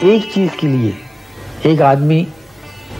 ایک چیز کے لیے ایک آدمی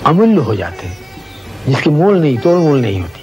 امل ہو جاتے ہیں، جس کی مول نہیں، توڑ مول نہیں ہوتی۔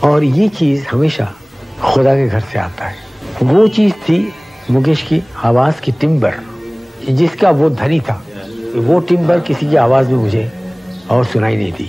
اور یہ چیز ہمیشہ خدا کے گھر سے آتا ہے۔ وہ چیز تھی مکیش کی آواز کی ٹمبر، جس کا وہ دھنی تھا۔ وہ ٹمبر کسی کی آواز میں مجھے اور سنائی نہیں دی۔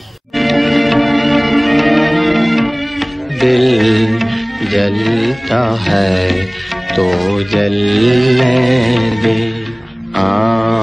دل جلتا ہے تو جلنے دے۔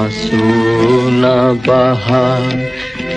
آنسو نہ بہا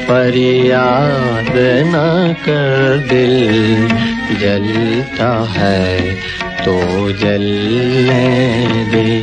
پر نہ کر دل جلتا ہے تو جلنے دے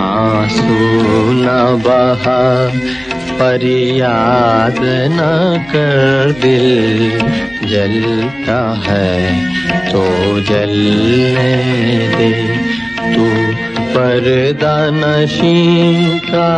آنسو نہ بہا پر یاد نہ کر دل جلتا ہے تو جلنے دے تو پردہ نشین کا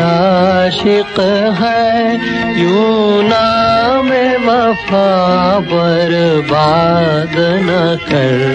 عاشق ہے یوں نام وفا برباد نہ کر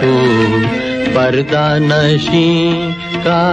تو۔ پردہ نشین کا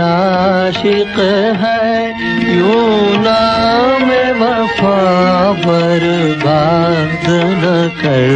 عاشق ہے یوں نام وفا برباد نہ کر۔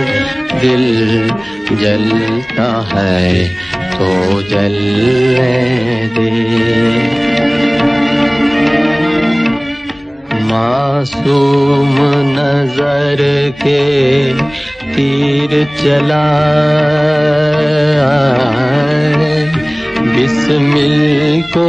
دل جلتا ہے تو جلنے دے۔ معصوم نظر کے تیر چلا۔ بسمل کو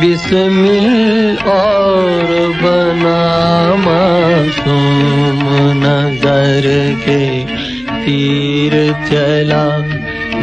بسمل اور بنا معصوم نظر کے تیر چلا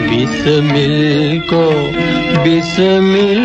بسمل کو بسمل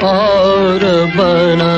اور بنا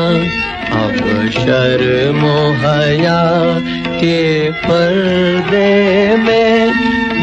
شرم و حیا کے پردے میں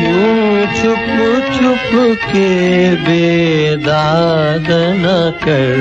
یوں چھپ چھپ کے بیداد نہ کر۔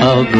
اب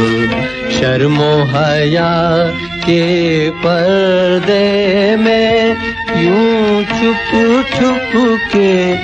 شرم و حیا کے پردے میں یوں چھپ چھپ کے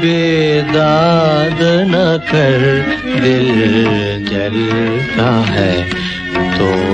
بیداد نہ کر۔ دل جلتا ہے۔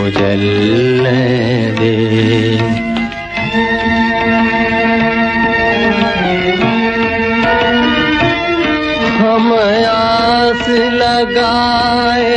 تو جلنے دے۔ ہم آس لگائے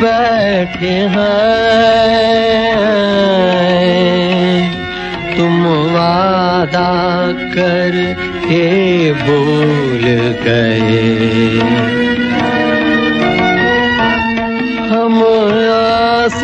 بیٹھے ہیں۔ تم وعدہ کر کے بھول گئے۔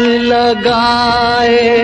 لگائے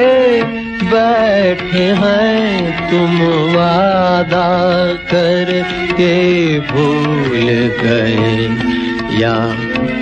بیٹھے ہیں تم وعدہ کر کے بھول گئے۔ یا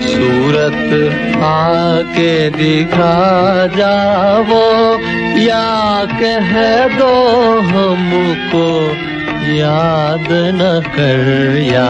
صورت آ کے دکھا جاؤ، یا کہہ دو ہم کو یاد نہ کر یا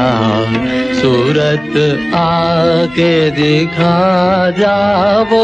صورت آ کے دکھا جاؤ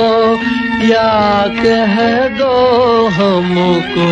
یا کہہ دو ہم کو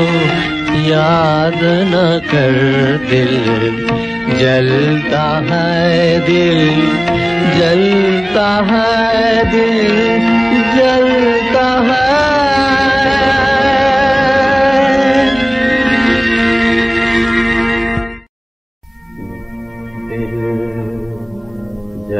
یاد نہ کر دل جلتا ہے دل جلتا ہے دل جلتا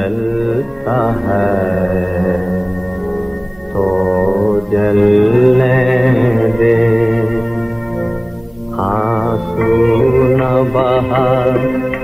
جلتا ہے تو جلنے دے آنسو نہ بہا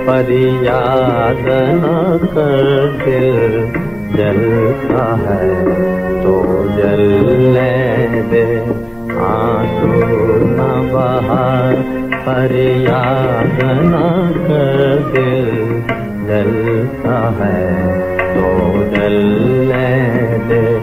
پر یاد نہ کر دل جلتا ہے تو جلنے دے آنسو نہ بہا پر یاد نہ کر دل جلتا ہے۔ تو جلنے دے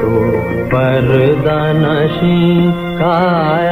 تو پردہ نشی کا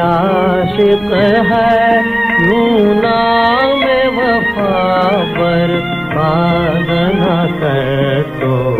عاشق ہے۔ یوں نام وفا پر باد نہ کر تو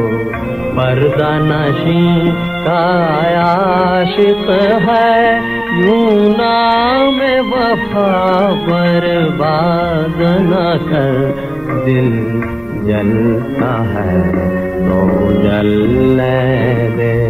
پردہ نشی کا عاشق ہے۔ یوں نام وفا پر باد نہ کر دل جلتا ہے، تو جلنے دے۔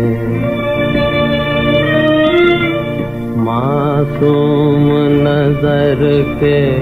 معصوم نظر کے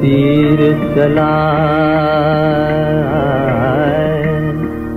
تیر چلا۔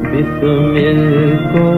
بسمل کو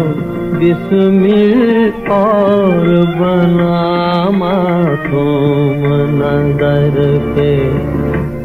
بسمل اور بنا، معصوم نظر کے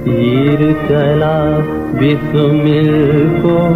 تیر چلا، بسمل کو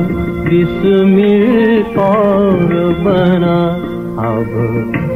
بسمل اور بنا۔ اب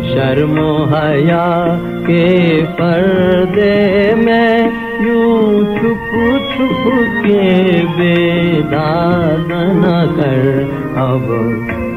شرم حیا کے پردے میں یوں چھپ چھپ کے بے داد نہ کر۔ اب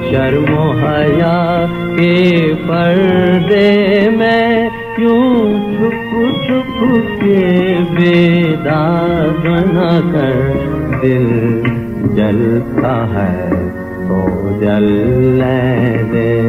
شرم حیا کے پردے میں یوں چھپ چھپ کے بے داد نہ کر دل جلتا ہے؟ تو جل دے۔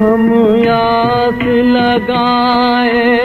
ہم یاس لگائے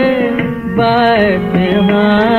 بیٹھے ہیں۔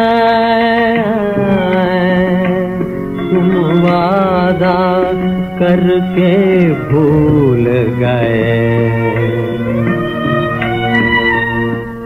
کر کے بھول گئے۔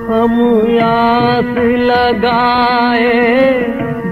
ہم یاس لگائے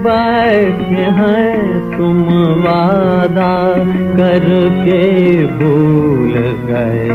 بیٹھے ہیں تم وعدہ کر کے بھول گئے۔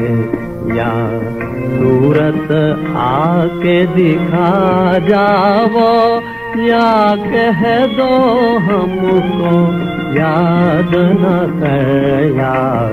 یا صورت آ کے دکھا جاؤ یا کہہ دو ہم کو، یاد نہ کر یا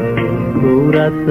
صورت۔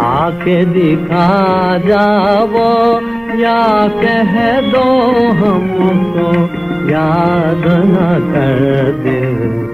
آ کے دکھا جاؤ، یا کہہ دو ہم کو، یاد نہ کر دل۔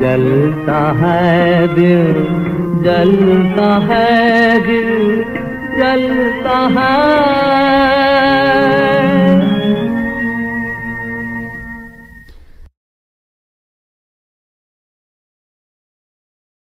جلتا ہے دل، جلتا ہے دل، جلتا ہے۔